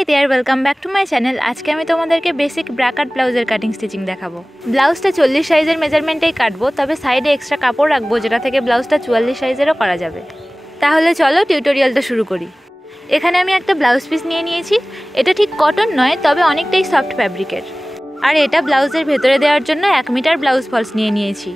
Hi there, welcome back to my channel. আজকে আমি তোমাদেরকে বেসিক ব্র্যাকাট ব্লাউজের কাটিং স্টিচিং দেখাবো। ব্লাউজটা চল্লিশ সাইজের মেজারমেন্টেই কাটবো, তবে সাইডে এক্সট্রা কাপড় রাখব, যেটা থেকে ব্লাউজটা চুয়াল্লিশ সাইজেরও করা যাবে। তাহলে চলো টিউটোরিয়ালটা শুরু করি। এখানে আমি একটা ব্লাউজ পিস নিয়ে নিয়েছি। এটা ঠিক কটন নয়, তবে অনেকটাই সফট ফ্যাব্রিকের আর এটা ব্লাউজের ভেতরে দেওয়ার জন্য এক মিটার ব্লাউজ ফলস নিয়ে নিয়েছি।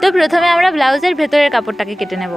তো প্রথমে আমরা ব্লাউজের ভেতরের কাপড়টাকে কেটে নেব।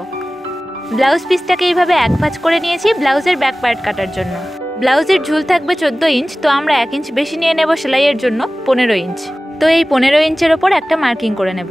ব্লাউজ পিসটাকে এইভাবে এক ভাঁজ করে নিয়েছি, ব্লাউজের ব্যাক পার্ট কাটার জন্য। ব্লাউজের ঝুল থাকবে চোদ্দ ইঞ্চ, তো আমরা এক ইঞ্চ বেশি নিয়ে নেব সেলাইয়ের জন্য পনেরো ইঞ্চ। তো এই পনেরো ইঞ্চের ওপর একটা মার্কিং করে নেব।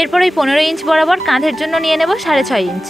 এরপর ওই পনেরো ইঞ্চ বরাবর কাঁধের জন্য নিয়ে নেব সাড়ে ছয় ইঞ্চ।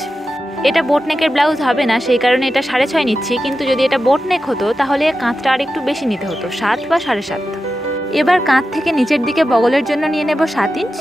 এটা বোট নেকের ব্লাউজ হবে না, সেই কারণে এটা সাড়ে ছয় নিচ্ছি, কিন্তু যদি এটা বোট নেক হতো, তাহলে কাঁধটা আর একটু বেশি নিতে হতো, সাত বা সাড়ে সাত। এবার কাঁধ থেকে নিচের দিকে বগলের জন্য নিয়ে নেব সাত ইঞ্চ,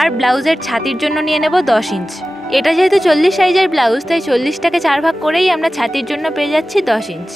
আর ব্লাউজের ছাতির জন্য নিয়ে নেব দশ ইঞ্চ। এটা যেহেতু চল্লিশ সাইজের ব্লাউজ, তাই চল্লিশটাকে চার ভাগ করেই আমরা ছাতির জন্য পেয়ে যাচ্ছি দশ ইঞ্চ।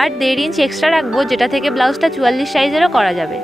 আর দেড় ইঞ্চ এক্সট্রা রাখব, যেটা থেকে ব্লাউজটা চুয়াল্লিশ সাইজেরও করা যাবে।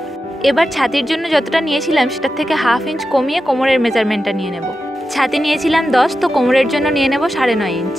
এবার ছাতির জন্য যতটা নিয়েছিলাম, সেটার থেকে হাফ ইঞ্চ কমিয়ে কোমরের মেজারমেন্টটা নিয়ে নেব। ছাতি নিয়েছিলাম দশ, তো কোমরের জন্য নিয়ে নেব সাড়ে নয় ইঞ্চ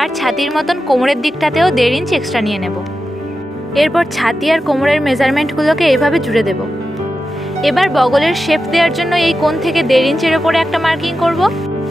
আর ছাতির মতন কোমরের দিকটাতেও দেড় ইঞ্চ এক্সট্রা নিয়ে নেব। এরপর ছাতি আর কোমরের মেজারমেন্টগুলোকে এভাবে জুড়ে দেব। এবার বগলের শেপ দেওয়ার জন্য এই কোণ থেকে দেড় ইঞ্চের ওপরে একটা মার্কিং করব,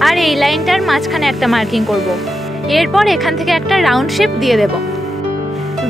আর এই লাইনটার মাঝখানে একটা মার্কিং করব। এরপর এখান থেকে একটা রাউন্ড শেপ দিয়ে দেব।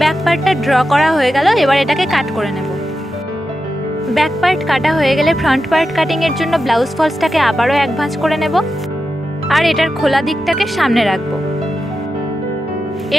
ব্যাক পার্টটা ড্র করা হয়ে গেল, এবার এটাকে কাট করে নেব। ব্যাক পার্ট কাটা হয়ে গেলে ফ্রন্ট পার্ট কাটিংয়ের জন্য ব্লাউজ ফলসটাকে আবারও এক ভাঁজ করে নেব আর এটার খোলা দিকটাকে সামনে রাখব।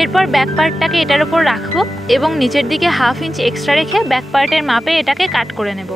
এরপর ব্যাক পার্টটাকে এটার ওপর রাখব এবং নিচের দিকে হাফ ইঞ্চ এক্সট্রা রেখে ব্যাক পার্টের মাপে এটাকে কাট করে নেব।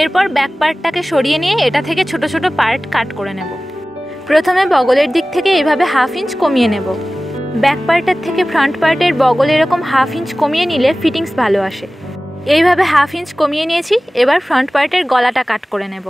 এরপর ব্যাক পার্টটাকে সরিয়ে নিয়ে এটা থেকে ছোট ছোট পার্ট কাট করে নেব। প্রথমে বগলের দিক থেকে এইভাবে হাফ ইঞ্চ কমিয়ে নেব। ব্যাক পার্টের থেকে ফ্রন্ট পার্টের বগল এরকম হাফ ইঞ্চ কমিয়ে নিলে ফিটিংস ভালো আসে। এইভাবে হাফ ইঞ্চ কমিয়ে নিয়েছি, এবার ফ্রন্ট পার্টের গলাটা কাট করে নেব।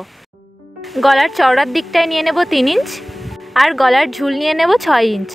গলার চওড়ার দিকটায় নিয়ে নেব তিন ইঞ্চ, আর গলার ঝুল নিয়ে নেব ছয় ইঞ্চ।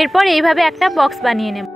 এরপর এইভাবে একটা বক্স বানিয়ে নেব।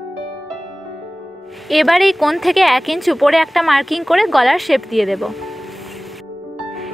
এবার এই কোণ থেকে এক ইঞ্চ উপরে একটা মার্কিং করে গলার শেপ দিয়ে দেব।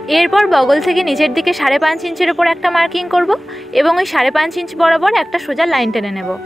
এরপর বগল থেকে নিচের দিকে সাড়ে পাঁচ ইঞ্চের উপর একটা মার্কিং করব এবং ওই সাড়ে পাঁচ ইঞ্চ বরাবর একটা সোজা লাইন টেনে নেব।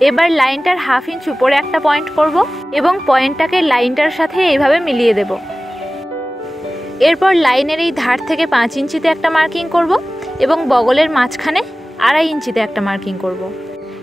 এবার লাইনটার হাফ ইঞ্চ উপরে একটা পয়েন্ট করব এবং পয়েন্টটাকে লাইনটার সাথে এইভাবে মিলিয়ে দেব। এরপর লাইনের এই ধার থেকে পাঁচ ইঞ্চিতে একটা মার্কিং করব এবং বগলের মাঝখানে আড়াই ইঞ্চিতে একটা মার্কিং করব।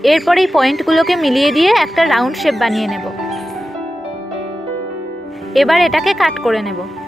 এরপর এই পয়েন্টগুলোকে মিলিয়ে দিয়ে একটা রাউন্ড শেপ বানিয়ে নেব। এবার এটাকে কাট করে নেব।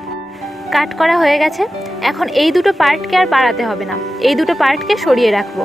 কাট করা হয়ে গেছে। এখন এই দুটো পার্টকে আর বাড়াতে হবে না। এই দুটো পার্টকে সরিয়ে রাখব।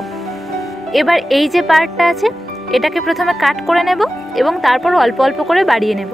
এবার এই যে পার্টটা আছে, এটাকে প্রথমে কাট করে নেব এবং তারপর অল্প অল্প করে বাড়িয়ে নেব।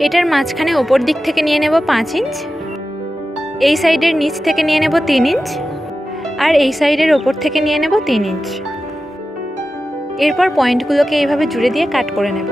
এটার মাঝখানে ওপর দিক থেকে নিয়ে নেব পাঁচ ইঞ্চ। এই সাইডের নিচ থেকে নিয়ে নেব তিন ইঞ্চ। আর এই সাইডের ওপর থেকে নিয়ে নেব তিন ইঞ্চ। এরপর পয়েন্টগুলোকে এইভাবে জুড়ে দিয়ে কাট করে নেব।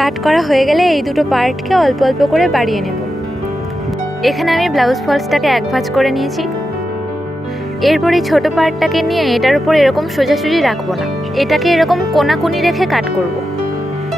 কাট করা হয়ে গেলে এই দুটো পার্টকে অল্প অল্প করে বাড়িয়ে নেব। এখানে আমি ব্লাউজ ফলসটাকে এক ভাঁজ করে নিয়েছি। এরপর এই ছোটো পার্টটাকে নিয়ে এটার উপর এরকম সোজাসুজি রাখব না। এটাকে এরকম কোনাকুনি রেখে কাট করব।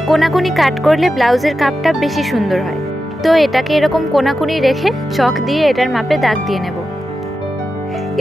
কোনাকুনি কাট করলে ব্লাউজের কাপটা বেশি সুন্দর হয়। তো এটাকে এরকম কোনাকুনি রেখে চক দিয়ে এটার মাপে দাগ দিয়ে নেব।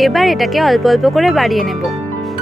এবার এটাকে অল্প অল্প করে বাড়িয়ে নেব।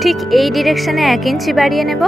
ঠিক এই ডিরেকশানে এক ইঞ্চি বাড়িয়ে নেব।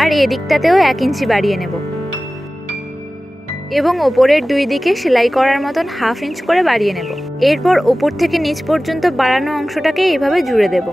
আর এদিকটাতেও এক ইঞ্চি বাড়িয়ে নেব। এবং ওপরের দুই দিকে সেলাই করার মতন হাফ ইঞ্চ করে বাড়িয়ে নেব। এরপর ওপর থেকে নিচ পর্যন্ত বাড়ানো অংশটাকে এইভাবে জুড়ে দেব।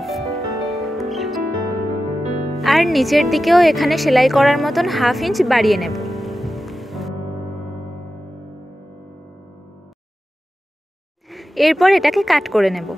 আর নিচের দিকেও এখানে সেলাই করার মতন হাফ ইঞ্চ বাড়িয়ে নেব। এরপর এটাকে কাট করে নেব।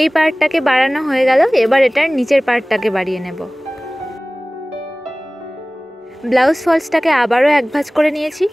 এই পার্টটাকে বাড়ানো হয়ে গেল, এবার এটার নিচের পার্টটাকে বাড়িয়ে নেব। ব্লাউজ ফলসটাকে আবারও এক ভাঁজ করে নিয়েছি।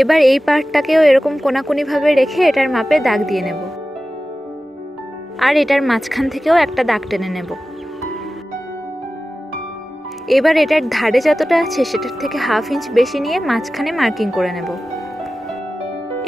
এবার এই পার্টটাকেও এরকম কোনাকুনিভাবে রেখে এটার মাপে দাগ দিয়ে নেব। আর এটার মাঝখান থেকেও একটা দাগ টেনে নেব। এবার এটার ধারে যতটা আছে সেটার থেকে হাফ ইঞ্চ বেশি নিয়ে মাঝখানে মার্কিং করে নেব।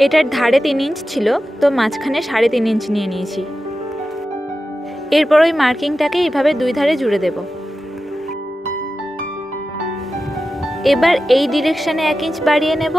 এটার ধারে তিন ইঞ্চ ছিল, তো মাঝখানে সাড়ে তিন ইঞ্চ নিয়ে নিয়েছি। এরপর ওই মার্কিংটাকে এইভাবে দুই ধারে জুড়ে দেব। এবার এই ডিরেকশানে এক ইঞ্চ বাড়িয়ে নেব।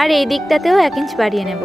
আর এই দিকটাতেও এক ইঞ্চ বাড়িয়ে নেব।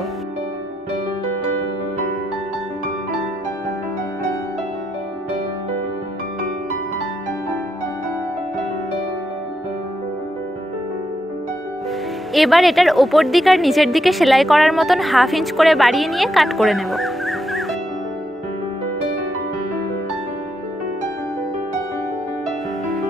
এবার এটার ওপর দিক আর নিচের দিকে সেলাই করার মতন হাফ ইঞ্চ করে বাড়িয়ে নিয়ে কাট করে নেব।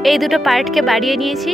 এই দুটো পার্টকে বাড়িয়ে নিয়েছি।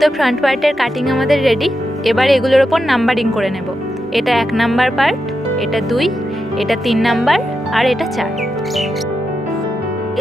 তো ফ্রন্ট পার্টের কাটিং আমাদের রেডি এবার এগুলোর ওপর নাম্বারিং করে নেব। এটা এক নাম্বার পার্ট এটা দুই, এটা তিন নাম্বার আর এটা চার।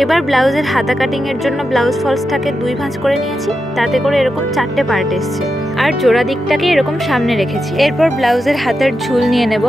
এবার ব্লাউজের হাতা কাটিংয়ের জন্য ব্লাউজ ফলসটাকে দুই ভাঁজ করে নিয়েছি। তাতে করে এরকম চারটে পার্ট এসছে। আর জোড়া দিকটাকে এরকম সামনে রেখেছি। এরপর ব্লাউজের হাতের ঝুল নিয়ে নেব।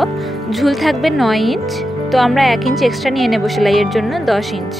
ঝুল থাকবে নয় ইঞ্চ তো আমরা এক ইঞ্চ এক্সট্রা নিয়ে নেব সেলাইয়ের জন্য দশ ইঞ্চ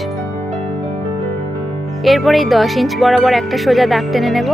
এরপর এই দশ ইঞ্চ বরাবর একটা সোজা দাগ টেনে নেব।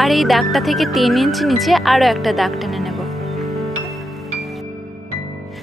আর এই দাগটা থেকে তিন ইঞ্চ নিচে আরও একটা দাগ টেনে নেব।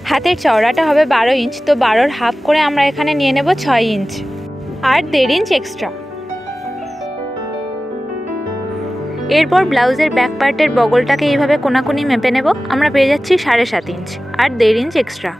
হাতের চওড়াটা হবে বারো ইঞ্চ, তো বারোর হাফ করে আমরা এখানে নিয়ে নেব ছয় ইঞ্চ। আর দেড় ইঞ্চ এক্সট্রা। এরপর ব্লাউজের ব্যাক পার্টের বগলটাকে এইভাবে কোনাকুনি মেপে নেব। আমরা পেয়ে যাচ্ছি সাড়ে সাত ইঞ্চ, আর দেড় ইঞ্চ এক্সট্রা।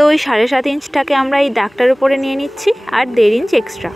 তো ওই সাড়ে সাত ইঞ্চটাকে আমরা এই দাগটার উপরে নিয়ে নিচ্ছি আর দেড় ইঞ্চ এক্সট্রা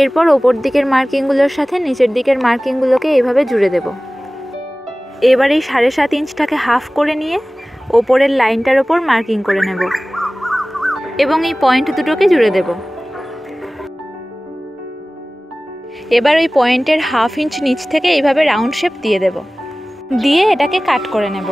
এরপর ওপর দিকের মার্কিংগুলোর সাথে নিচের দিকের মার্কিংগুলোকে এইভাবে জুড়ে দেব। এবার এই সাড়ে সাত ইঞ্চটাকে হাফ করে নিয়ে ওপরের লাইনটার ওপর মার্কিং করে নেব এবং এই পয়েন্ট দুটোকে জুড়ে দেব। এবার ওই পয়েন্টের হাফ ইঞ্চ নিচ থেকে এইভাবে রাউন্ড শেপ দিয়ে দেব। দিয়ে এটাকে কাট করে নেব।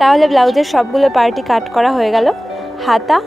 তাহলে ব্লাউজের সবগুলো পার্টি কাট করা হয়ে গেল। হাতা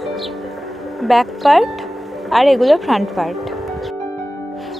ব্যাক পার্ট আর এগুলো ফ্রন্ট পার্ট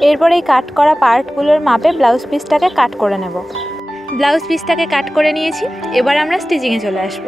এরপর এই কাট করা পার্টগুলোর মাপে ব্লাউজ পিসটাকে কাট করে নেব। ব্লাউজ পিসটাকে কাট করে নিয়েছি, এবার আমরা স্টিচিংয়ে চলে আসব।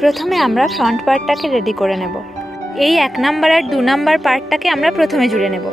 প্রথমে আমরা ফ্রন্ট পার্টটাকে রেডি করে নেব। এই এক নাম্বার আর দু নাম্বার পার্টটাকে আমরা প্রথমে জুড়ে নেব।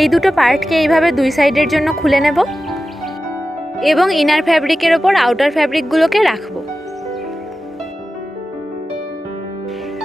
এই দুটো পার্টকে এইভাবে দুই সাইডের জন্য খুলে নেব এবং ইনার ফ্যাব্রিকের ওপর আউটার ফ্যাব্রিকগুলোকে রাখব।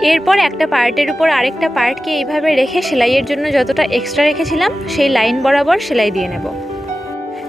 এরপর একটা পার্টের উপর আরেকটা পার্টকে এইভাবে রেখে সেলাইয়ের জন্য যতটা এক্সট্রা রেখেছিলাম, সেই লাইন বরাবর সেলাই দিয়ে নেব।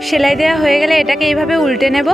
সেলাই দেওয়া হয়ে গেলে এটাকে এইভাবে উল্টে নেব।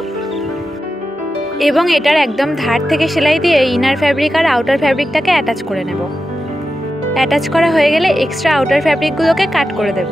এবং এটার একদম ধার থেকে সেলাই দিয়ে ইনার ফ্যাব্রিক আর আউটার ফ্যাব্রিকটাকে অ্যাটাচ করে নেব। অ্যাটাচ করা হয়ে গেলে এক্সট্রা আউটার ফ্যাব্রিকগুলোকে কাট করে দেব।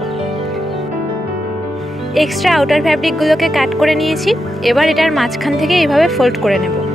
এক্সট্রা আউটার ফ্যাব্রিকগুলোকে কাট করে নিয়েছি। এবার এটার মাঝখান থেকে এইভাবে ফোল্ড করে নেব।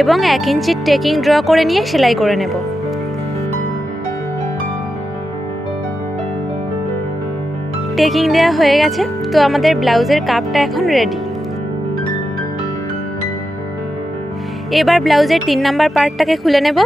এবং এক ইঞ্চির টেকিং ড্র করে নিয়ে সেলাই করে নেব। টেকিং দেওয়া হয়ে গেছে, তো আমাদের ব্লাউজের কাপটা এখন রেডি এবার ব্লাউজের তিন নাম্বার পার্টটাকে খুলে নেব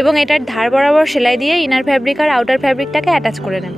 এবং এটার ধার বরাবর সেলাই দিয়ে ইনার ফ্যাব্রিক আর আউটার ফ্যাব্রিকটাকে অ্যাটাচ করে নেব।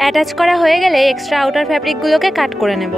অ্যাটাচ করা হয়ে গেলে এক্সট্রা আউটার ফ্যাব্রিকগুলোকে কাট করে নেব।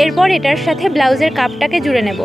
এরপর এটার সাথে ব্লাউজের কাপটাকে জুড়ে নেব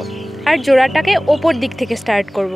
আর জোড়াটাকে ওপর দিক থেকে স্টার্ট করব।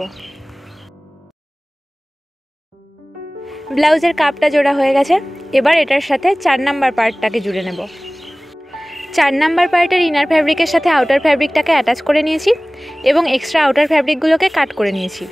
ব্লাউজের কাপটা জোড়া হয়ে গেছে, এবার এটার সাথে চার নাম্বার পার্টটাকে জুড়ে নেব। চার নাম্বার পার্টের ইনার ফ্যাব্রিকের সাথে আউটার ফ্যাব্রিকটাকে অ্যাটাচ করে নিয়েছি এবং এক্সট্রা আউটার ফ্যাব্রিকগুলোকে কাট করে নিয়েছি।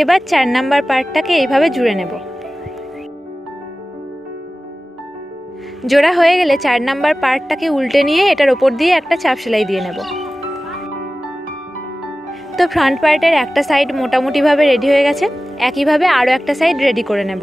এবার চার নাম্বার পার্টটাকে এইভাবে জুড়ে নেব। জোড়া হয়ে গেলে চার নাম্বার পার্টটাকে উল্টে নিয়ে এটার ওপর দিয়ে একটা চাপ সেলাই দিয়ে নেব। তো ফ্রন্ট পার্টের একটা সাইড মোটামুটিভাবে রেডি হয়ে গেছে, একইভাবে আরও একটা সাইড রেডি করে নেব।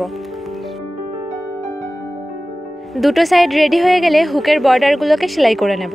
দুটো সাইড রেডি হয়ে গেলে হুকের বর্ডারগুলোকে সেলাই করে নেব।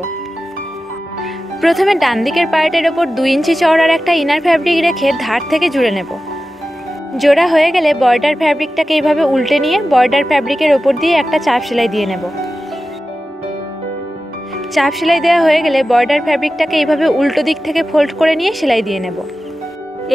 প্রথমে ডান দিকের পার্টের ওপর দুই ইঞ্চি চওড়ার একটা ইনার ফ্যাব্রিক রেখে ধার থেকে জুড়ে নেব। জোড়া হয়ে গেলে বর্ডার ফ্যাব্রিকটাকে এইভাবে উল্টে নিয়ে বর্ডার ফ্যাব্রিকের ওপর দিয়ে একটা চাপ সেলাই দিয়ে নেব। চাপ সেলাই দেওয়া হয়ে গেলে বর্ডার ফ্যাব্রিকটাকে এইভাবে উল্টো দিক থেকে ফোল্ড করে নিয়ে সেলাই দিয়ে নেব।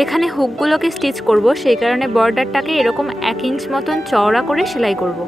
এখানে হুকগুলোকে স্টিচ করব, সেই কারণে বর্ডারটাকে এরকম এক ইঞ্চ মতন চওড়া করে সেলাই করব।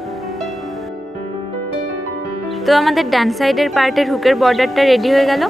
তো আমাদের ডান সাইডের পার্টের হুকের বর্ডারটা রেডি হয়ে গেল।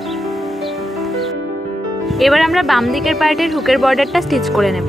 এবার আমরা বাম দিকের পার্টের হুকের বর্ডারটা স্টিচ করে নেব।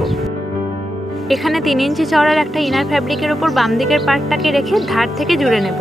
এখানে তিন ইঞ্চি চওড়ার একটা ইনার ফ্যাব্রিকের ওপর বাম দিকের পার্টটাকে রেখে ধার থেকে জুড়ে নেব।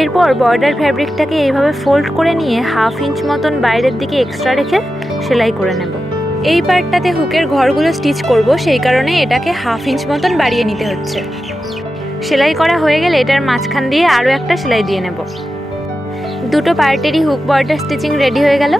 এরপর বর্ডার ফ্যাব্রিকটাকে এইভাবে ফোল্ড করে নিয়ে হাফ ইঞ্চ মতন বাইরের দিকে এক্সট্রা রেখে সেলাই করে নেব। এই পার্টটাতে হুকের ঘরগুলো স্টিচ করব, সেই কারণে এটাকে হাফ ইঞ্চ মতন বাড়িয়ে নিতে হচ্ছে। সেলাই করা হয়ে গেলে এটার মাঝখান দিয়ে আরও একটা সেলাই দিয়ে নেব। দুটো পার্টেরই হুক বর্ডার স্টিচিং রেডি হয়ে গেল।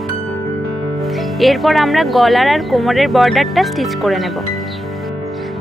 এরপর আমরা গলার আর কোমরের বর্ডারটা স্টিচ করে নেব।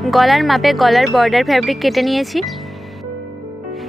গলার মাপে গলার বর্ডার ফ্যাব্রিক কেটে নিয়েছি।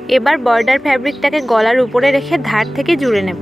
এবার বর্ডার ফ্যাব্রিকটাকে গলার উপরে রেখে ধার থেকে জুড়ে নেব।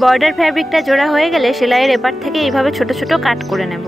বর্ডার ফ্যাব্রিকটা জোড়া হয়ে গেলে সেলাইয়ের এপার থেকে এইভাবে ছোট ছোট কাট করে নেব।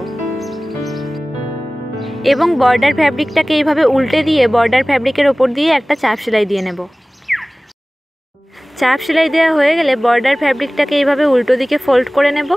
এবং বর্ডার ফ্যাব্রিকটাকে এইভাবে উল্টে দিয়ে বর্ডার ফ্যাব্রিকের ওপর দিয়ে একটা চাপ সেলাই দিয়ে নেব। চাপ সেলাই দেওয়া হয়ে গেলে বর্ডার ফ্যাব্রিকটাকে এইভাবে উল্টো দিকে ফোল্ড করে নেব।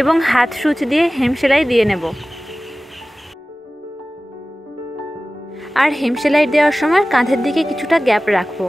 এবং হাত সূচ দিয়ে হেম সেলাই দিয়ে নেব। আর হেম সেলাই দেওয়ার সময় কাঁধের দিকে কিছুটা গ্যাপ রাখব।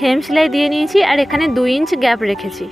হেম সেলাই দিয়ে নিয়েছি আর এখানে দুই ইঞ্চ গ্যাপ রেখেছি।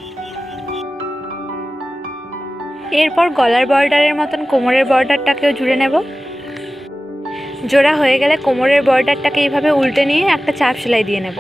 এরপর গলার বর্ডারের মতন কোমরের বর্ডারটাকেও জুড়ে নেব। জোড়া হয়ে গেলে কোমরের বর্ডারটাকে এইভাবে উল্টে নিয়ে একটা চাপ সেলাই দিয়ে নেব।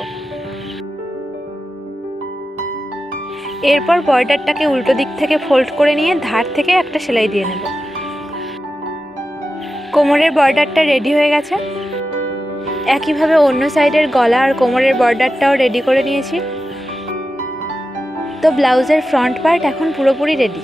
এরপর বর্ডারটাকে উল্টো দিক থেকে ফোল্ড করে নিয়ে ধার থেকে একটা সেলাই দিয়ে নেব। কোমরের বর্ডারটা রেডি হয়ে গেছে। একইভাবে অন্য সাইডের গলা আর কোমরের বর্ডারটাও রেডি করে নিয়েছি। তো ব্লাউজের ফ্রন্ট পার্ট এখন পুরোপুরি রেডি।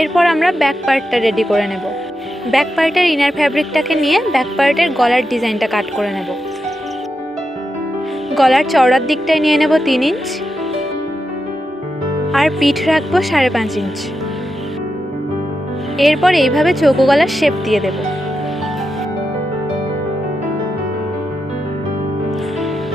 এরপর আমরা ব্যাক পার্টটা রেডি করে নেব। ব্যাক পার্টের ইনার ফ্যাব্রিকটাকে নিয়ে ব্যাক পার্টের গলার ডিজাইনটা কাট করে নেব। গলার চওড়ার দিকটায় নিয়ে নেব তিন ইঞ্চ আর পিঠ রাখব সাড়ে পাঁচ ইঞ্চ। এরপর এইভাবে চৌকো গলার শেপ দিয়ে দেব।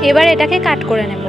এবার এটাকে কাট করে নেব।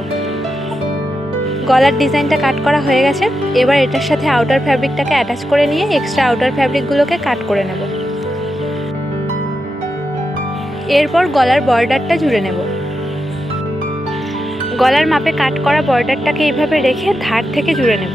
গলার ডিজাইনটা কাট করা হয়ে গেছে। এবার এটার সাথে আউটার ফ্যাব্রিকটাকে অ্যাটাচ করে নিয়ে এক্সট্রা আউটার ফ্যাব্রিকগুলোকে কাট করে নেব। এরপর গলার বর্ডারটা জুড়ে নেব। গলার মাপে কাট করা বর্ডারটাকে এইভাবে রেখে ধার থেকে জুড়ে নেব।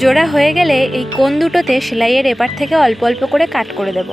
জোড়া হয়ে গেলে এই কোন দুটোতে সেলাইয়ের এপার থেকে অল্প অল্প করে কাট করে দেব।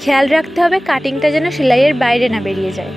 খেয়াল রাখতে হবে কাটিংটা যেন সেলাইয়ের বাইরে না বেরিয়ে যায়।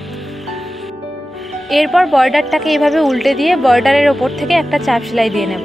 এরপর বর্ডারটাকে এইভাবে উল্টে দিয়ে বর্ডারের ওপর থেকে একটা চাপ সেলাই দিয়ে নেব।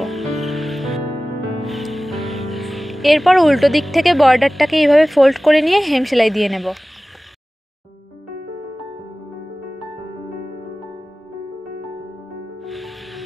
এরপর উল্টো দিক থেকে বর্ডারটাকে এইভাবে ফোল্ড করে নিয়ে হেম সেলাই দিয়ে নেব।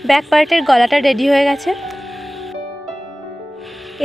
ব্যাক পার্টের গলাটা রেডি হয়ে গেছে।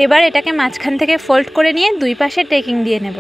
এবার এটাকে মাঝখান থেকে ফোল্ড করে নিয়ে দুই পাশে টেকিং দিয়ে নেব।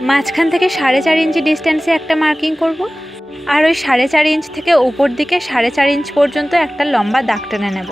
মাঝখান থেকে সাড়ে চার ইঞ্চি ডিস্টেন্সে একটা মার্কিং করব। আর ওই সাড়ে চার ইঞ্চ থেকে উপর দিকে সাড়ে চার ইঞ্চ পর্যন্ত একটা লম্বা দাগ টেনে নেব।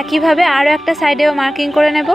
একইভাবে আরও একটা সাইডেও মার্কিং করে নেব।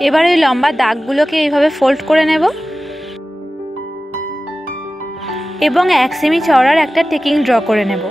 এবার ওই লম্বা দাগগুলোকে এইভাবে ফোল্ড করে নেব। এবং এক সেমি চওড়ার একটা টেকিং ড্র করে নেব।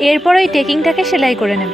এরপর ওই টেকিংটাকে সেলাই করে নেব।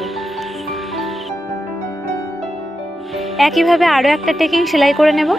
একইভাবে আরও একটা টেকিং সেলাই করে নেব।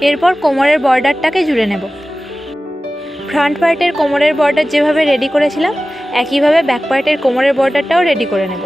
এরপর কোমরের বর্ডারটাকে জুড়ে নেব। ফ্রন্ট পার্টের কোমরের বর্ডার যেভাবে রেডি করেছিলাম একইভাবে ব্যাক পার্টের কোমরের বর্ডারটাও রেডি করে নেব।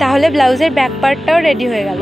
তাহলে ব্লাউজের ব্যাক পার্টটাও রেডি হয়ে গেল।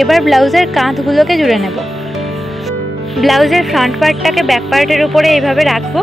এবার ব্লাউজের কাঁধগুলোকে জুড়ে নেব। ব্লাউজের ফ্রন্ট পার্টটাকে ব্যাক পার্টের উপরে এইভাবে রাখব।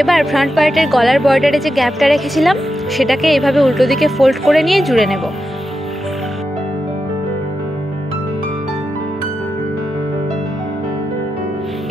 এবার ফ্রন্ট পার্টের গলার বর্ডারে যে গ্যাপটা রেখেছিলাম, সেটাকে এইভাবে উল্টো দিকে ফোল্ড করে নিয়ে জুড়ে নেব।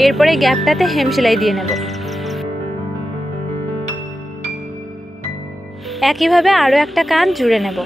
এরপরে গ্যাপটাতে হেম সেলাই দিয়ে নেব। একইভাবে আরও একটা কান জুড়ে নেব।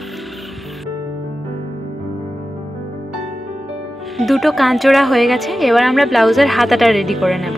দুটো কান জোড়া হয়ে গেছে, এবার আমরা ব্লাউজের হাতাটা রেডি করে নেব।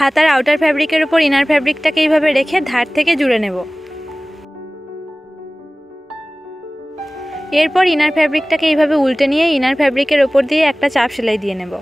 হাতার আউটার ফ্যাব্রিকের উপর ইনার ফ্যাব্রিকটাকে এইভাবে রেখে ধার থেকে জুড়ে নেব। এরপর ইনার ফ্যাব্রিকটাকে এইভাবে উল্টে নিয়ে ইনার ফ্যাব্রিকের ওপর দিয়ে একটা চাপ সেলাই দিয়ে নেব।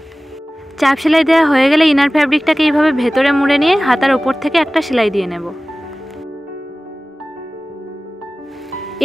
চাপ সেলাই দেওয়া হয়ে গেলে ইনার ফ্যাব্রিকটাকে এইভাবে ভেতরে মুড়ে নিয়ে হাতার ওপর থেকে একটা সেলাই দিয়ে নেব।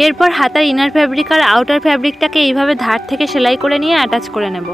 এরপর হাতার ইনার ফ্যাব্রিক আর আউটার ফ্যাব্রিকটাকে এইভাবে ধার থেকে সেলাই করে নিয়ে অ্যাটাচ করে নেব।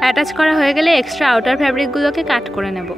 অ্যাটাচ করা হয়ে গেলে এক্সট্রা আউটার ফ্যাব্রিকগুলোকে কাট করে নেব।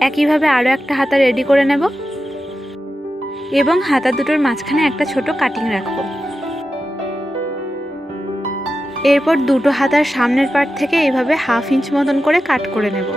একইভাবে আরও একটা হাতা রেডি করে নেব। এবং হাতা দুটোর মাঝখানে একটা ছোট কাটিং রাখব। এরপর দুটো হাতার সামনের পার্ট থেকে এইভাবে হাফ ইঞ্চ মতন করে কাট করে নেব।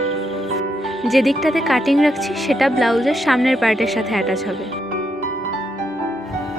যে দিকটাতে কাটিং রাখছি, সেটা ব্লাউজের সামনের পার্টের সাথে অ্যাটাচ হবে।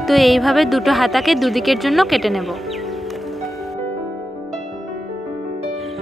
তো এইভাবে দুটো হাতাকে দুদিকের জন্য কেটে নেব।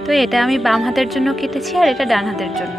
তো এটা আমি বাম হাতের জন্য কেটেছি আর এটা ডান হাতের জন্য।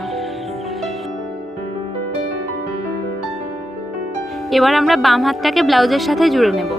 এবার আমরা বাম হাতটাকে ব্লাউজের সাথে জুড়ে নেব।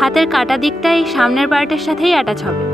হাতের কাটা দিকটা এই সামনের পার্টের সাথেই অ্যাটাচ হবে।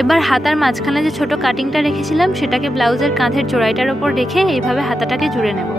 এবার হাতার মাঝখানে যে ছোট কাটিংটা রেখেছিলাম, সেটাকে ব্লাউজের কাঁধের জোড়াইটার ওপর রেখে এইভাবে হাতাটাকে জুড়ে নেব।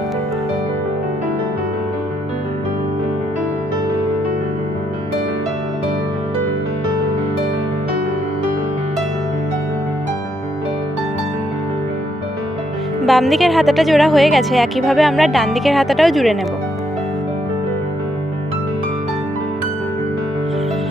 বাম দিকের হাতাটা জোড়া হয়ে গেছে, একইভাবে আমরা ডান দিকের হাতাটাও জুড়ে নেব।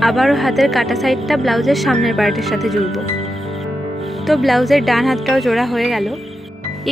আবারও হাতের কাটা সাইডটা ব্লাউজের সামনের পার্টের সাথে জুড়ব। তো ব্লাউজের ডান হাতটাও জোড়া হয়ে গেল।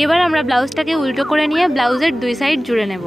এবার আমরা ব্লাউজটাকে উল্টো করে নিয়ে ব্লাউজের দুই সাইড জুড়ে নেব।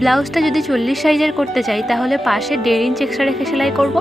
ব্লাউজটা যদি চল্লিশ সাইজের করতে চাই, তাহলে পাশে দেড় ইঞ্চ এক্সট্রা রেখে সেলাই করব।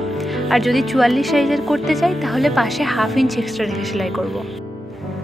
আর যদি চুয়াল্লিশ সাইজের করতে চাই, তাহলে পাশে হাফ ইঞ্চ এক্সট্রা রেখে সেলাই করব।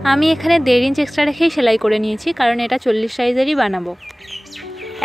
আমি এখানে দেড় ইঞ্চ এক্সট্রা রেখেই সেলাই করে নিয়েছি, কারণ এটা চল্লিশ সাইজেরই বানাবো।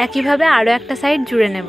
একইভাবে আরও একটা সাইড জুড়ে নেব।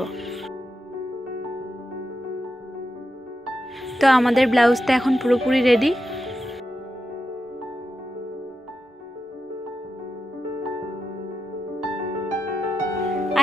তো আমাদের ব্লাউজটা এখন পুরোপুরি রেডি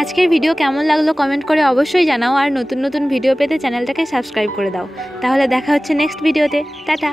আজকের ভিডিও কেমন লাগল কমেন্ট করে অবশ্যই জানাও, আর নতুন নতুন ভিডিও পেতে চ্যানেলটাকে সাবস্ক্রাইব করে দাও। তাহলে দেখা হচ্ছে নেক্সট ভিডিওতে টাটা!